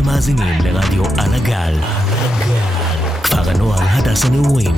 אתם מאזינים לרדיו על הגל. כפר הנוער הדס הנעורים.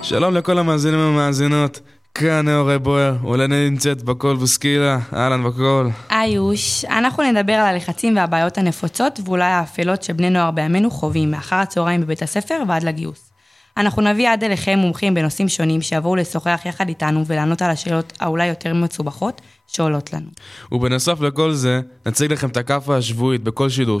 שלום לכל המאזינים והמאזינות. כאן נאורי בוער, אולי נמצאת בקול בוסקילה, אהלן בקול. איוש, אנחנו נדבר על הלחצים והבעיות הנפוצות ואולי האפלות שבני נוער בימינו חווים מאחר הצהריים בבית הספר ועד לגיוס. אנחנו נביא עד אליכם מומחים בנושאים שונים שיבואו לשוחח יחד איתנו ולענות על השאלות האולי יותר מסובכות שעולות לנו. ובנוסף לכל זה, נציג לכם את הכאפה השבועית בכל שידור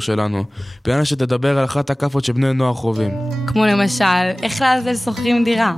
שלנו. פיאנה שתדבר על אחת הכאפות שבני נוער חווים. כמו למשל, איך לעזל שוכרים דירה.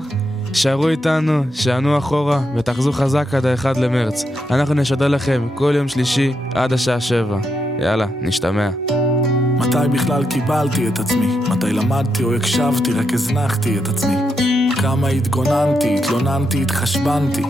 שערו איתנו, שענו אחורה, ותחזו חזק עד ה-1 למרץ. אנחנו נשדר לכם כל יום שלישי עד השעה 7. יאללה, נשתמע. מתי בכלל קיבלתי את עצמי? מתי למדתי או הקשבתי, רק הזנחתי את עצמי? כמה התגוננתי, התלוננתי, התחשבנתי.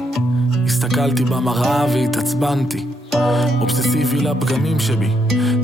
הסתכלתי במראה והתעצבנתי. אובססיבי לפגמים שבי.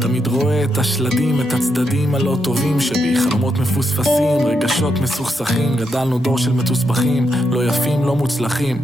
תמיד רואה את השלדים, את הצדדים הלא טובים שבי. חלומות מפוספסים, רגשות מסוכסכים. גדלנו דור של מתוסבכים, לא יפים, לא מוצלחים.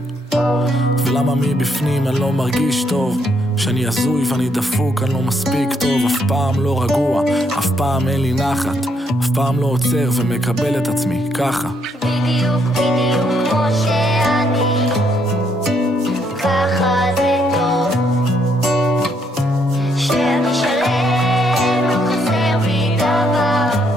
ולמה מבפנים אני לא מרגיש טוב? שאני הזוי ואני דפוק, אני לא מספיק טוב, אף פעם לא רגוע, אף פעם אין לי נחת, אף פעם לא עוצר ומקבל את עצמי, ככה. בדיוק,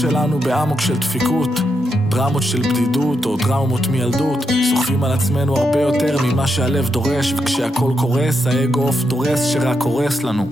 שלנו באמוק של דפיקות, דרמות של בדידות או טראומות מילדות, סוחבים על עצמנו הרבה יותר ממה שהלב דורש, וכשהכל קורס, האגו עוף דורס שרק הורס לנו.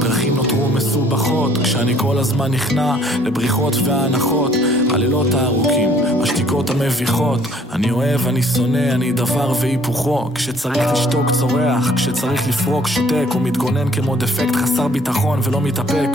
דרכים נותרו מסובכות, כשאני כל הזמן נכנע לבריחות והנחות, הלילות הארוכים, השתיקות המביכות, אני אוהב, אני שונא, אני דבר והיפוכו, כשצריך לשתוק צורח, כשצריך לפרוק שותק, הוא מתגונן כמו דפקט חסר ביטחון ולא מתאפק.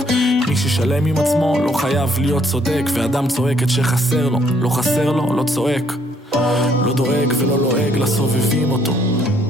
מי ששלם עם עצמו לא חייב להיות צודק, ואדם צועק את שחסר לו, לא חסר לו, לא צועק. לא דואג ולא לועג לסובבים אותו.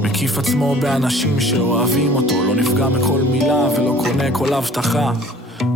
מקיף עצמו באנשים שאוהבים אותו, לא נפגע מכל מילה ולא קונה כל הבטחה.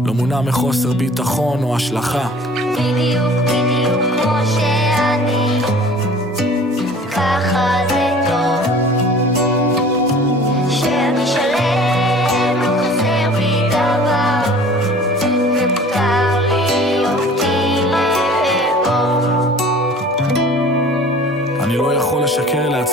לא מונע מחוסר ביטחון או השלכה. בדיוק, בדיוק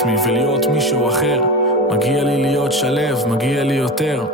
לעצמי ולהיות מישהו אחר. מגיע לי להיות שלב, מגיע לי יותר.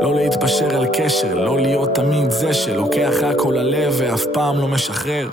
לא להתפשר על קשר, לא להיות תמיד זה שלוקח הכל ללב ואף פעם לא משחרר.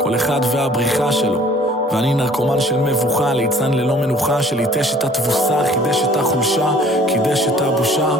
כל אחד והבריחה שלו. ואני נרקומן של מבוכה, ליצן ללא מנוחה, שליטש את התבוסה, חידש את החולשה, קידש את הבושה,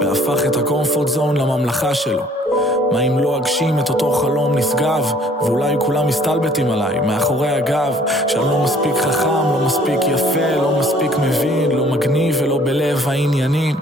והפך את הקומפורט זון לממלכה שלו. מה אם לא אגשים את אותו חלום נשגב, ואולי כולם מסתלבטים עליי, מאחורי הגב, שאני לא מספיק חכם, לא מספיק יפה, לא מספיק מבין, לא מגניב ולא בלב העניינים.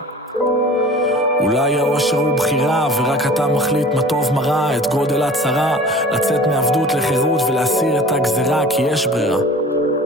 אולי האושר הוא בחירה, ורק אתה מחליט מה טוב מה רע, את גודל הצרה, לצאת מעבדות לחירות ולהסיר את הגזרה, כי יש ברירה.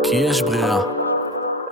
כי יש ברירה.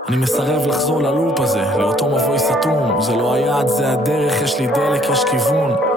אני מסרב לחזור ללופ הזה, לאותו מבוי סתום. זה לא היעד, זה הדרך, יש לי דלק, יש כיוון.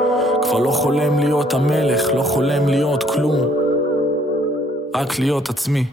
כבר לא חולם להיות המלך, לא חולם להיות כלום. רק להיות עצמי.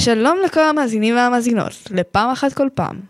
שלום לכל המאזינים והמאזינות, לפעם אחת כל פעם.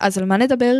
אז על מה נדבר?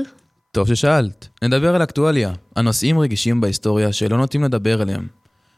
טוב ששאלת. נדבר על אקטואליה, הנושאים רגישים בהיסטוריה שלא נוטים לדבר עליהם.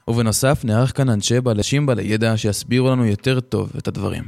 ובנוסף, נארח כאן אנשי בלשים בעלי ידע שיסבירו לנו יותר טוב את הדברים.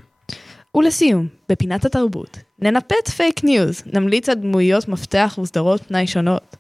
ולסיום, בפינת התרבות, ננפץ פייק ניוז, נמליץ על דמויות מפתח וסדרות פנאי שונות,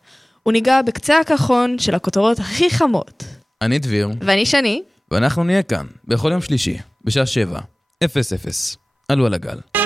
וניגע בקצה הקרחון של הכותרות הכי חמות. אני דביר, ואני שני, ואנחנו נהיה כאן, בכל יום שלישי, בשעה 7, 00. עלו על הגל.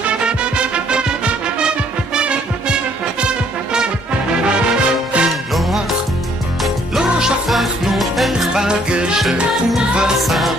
שכחנו איך בגשם ובסער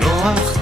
נוח,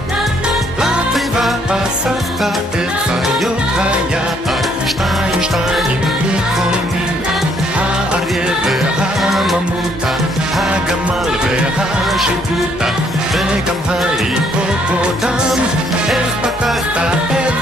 לתיבה אספת את חיות היער, שתיים שתיים מכל מין, האריה והממותה, הגמל והשיבוטה, וגם ההיפופוטם,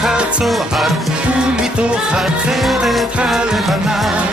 הצוהר, ומתוך התכלת הלבנה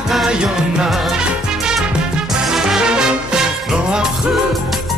באה היונה. נוח,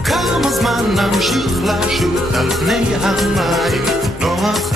כמה זמן נמשיך לשוט על פני המים? נוח,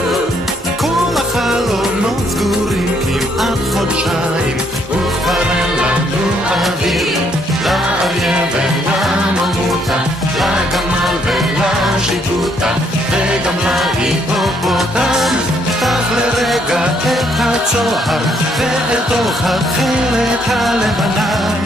כל החלונות סגורים כמעט חודשיים, וכבר אין לנו אוויר, לאריה ולממותה, לגמל ולשיטוטה, וגם להיפופוטם. פתח לרגע את הצוהר, ואל תוך התכלת הלבנה,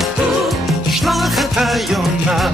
את היונה.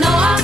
נוח,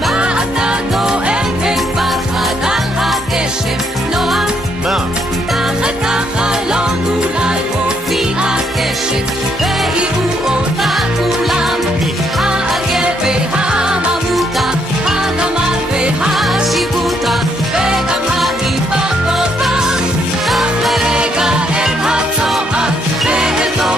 מה אתה דואג? אין כבר חדל הגשם. נוח, מה? פתח את החלון, אולי הופיע קשת, ויראו אותה כולם.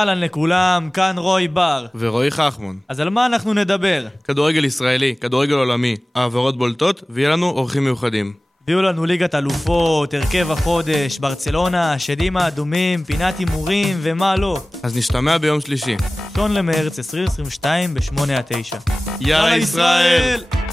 אהלן לכולם, כאן רוי בר. ורועי חכמון. אז על מה אנחנו נדבר? כדורגל ישראלי, כדורגל עולמי, העברות בולטות, ויהיה לנו אורחים מיוחדים. הביאו לנו ליגת אלופות, הרכב החודש, ברצלונה, השדים האדומים, פינת הימורים ומה לא. אז נשתמע ביום שלישי. ראשון למרץ 2022 ב-8 עד 9. יאללה ישראל! את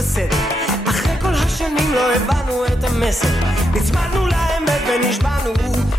בסדר. אחרי כל השנים לא הבנו את המסר. נצמדנו לאמת ונשבענו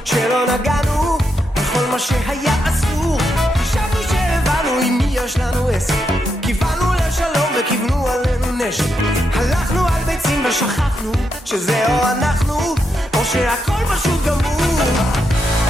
שלא נגענו בכל מה שהיה אסור. חשבנו שהבנו עם מי יש לנו עסק. כיוונו לשלום וכיוונו עלינו נשק. הלכנו על ביצים ושכחנו שזה או אנחנו או שהכל פשוט גמור.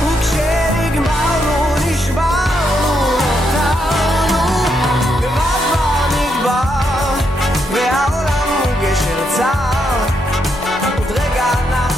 וכשנגמרנו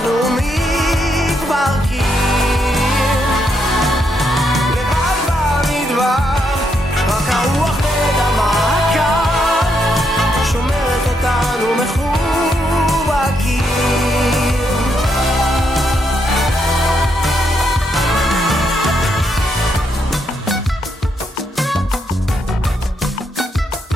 אנחנו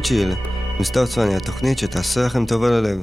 צ'יל, סתיו צפני, התוכנית שתעשה לכם טוב על הלב.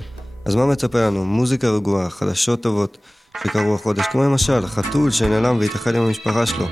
אז מה מצפה לנו? מוזיקה רגועה, חדשות טובות שקרו החודש, כמו למשל, חתול שנעלם והתאחד עם המשפחה שלו,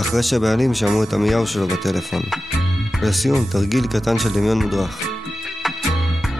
אחרי שהבעלים שמעו את המיהו שלו בטלפון. ולסיום, תרגיל קטן של דמיון מודרך.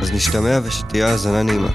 אז נשתמע ושתהיה האזנה נעימה.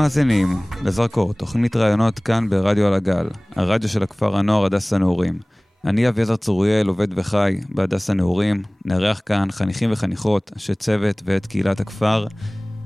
מאזינים לזרקור, תוכנית ראיונות כאן ברדיו על הגל, הרדיו של הכפר הנוער הדס הנעורים. אני אביעזר צוריאל, עובד וחי בהדס הנעורים, נארח כאן חניכים וחניכות, אנשי צוות ואת קהילת הכפר.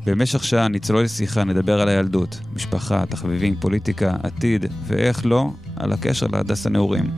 במשך שעה נצלול לשיחה, נדבר על הילדות, משפחה, תחביבים, פוליטיקה, עתיד, ואיך לא, על הקשר להדס הנעורים.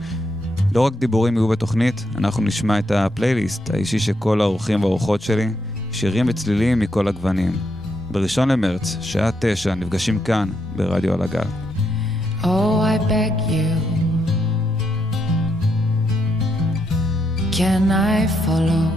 לא רק דיבורים יהיו בתוכנית, אנחנו נשמע את הפלייליסט האישי של כל האורחים והאורחות שלי, שירים וצלילים מכל הגוונים. בראשון למרץ, שעה תשע, נפגשים כאן, ברדיו על הגל. Oh, I beg you. Can I follow?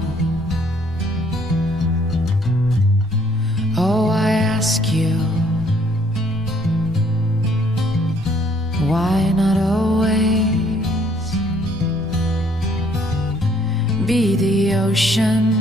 Oh, I ask you. Why not always be the ocean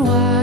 unwind.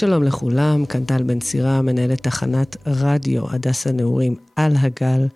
שלום לכולם, כאן טל בן סירה, מנהלת תחנת רדיו הדס הנעורים על הגל,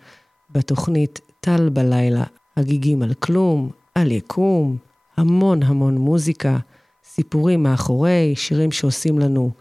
בתוכנית טל בלילה, הגיגים על כלום, על יקום, המון המון מוזיקה, סיפורים מאחורי, שירים שעושים לנו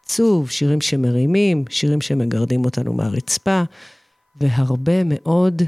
עצוב, שירים שמרימים, שירים שמגרדים אותנו מהרצפה, והרבה מאוד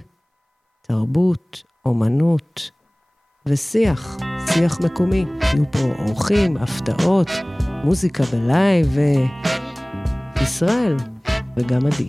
תרבות, אומנות ושיח, שיח מקומי. יהיו פה אורחים, הפתעות, מוזיקה בלייב, וישראל, וגם עדי.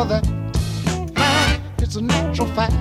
For that. It's a natural fact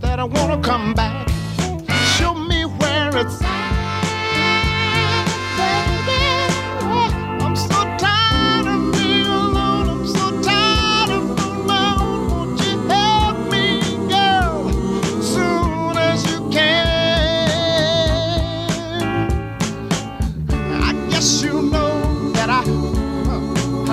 that I wanna come back.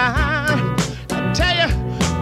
I tell you,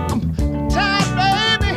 I'm tired, baby.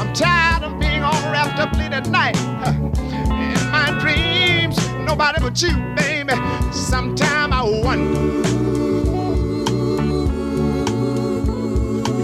I'm tired of being all wrapped up late at night. In my dreams, nobody but you, baby. Sometime I wonder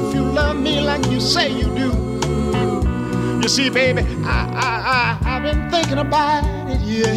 if you love me like you say you do. You see, baby, I, I, I, I've been thinking about it, yeah.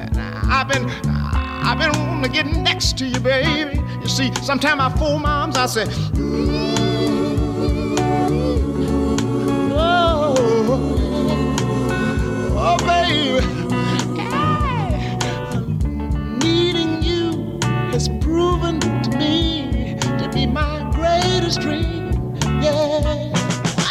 And I've been, I've been wanting to get next to you, baby. See, sometimes I fool my arms, I say, mm,